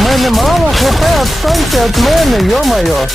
мене мало хп, отстаньте від мене, йо-моє.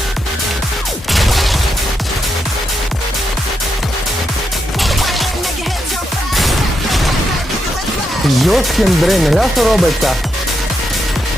Йоскін дрин, гля що робиться?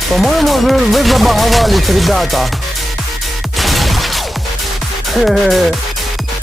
По-моєму, ви, ви забаговались, ребята. Хе-хе-хе.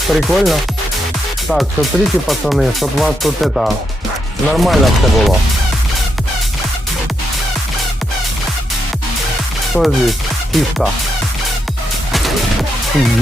Прикольно. Так, смотрите, пацаны, щоб у вас тут это нормально все було. Що здесь? Чисто.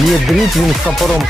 Єдріть він з топором.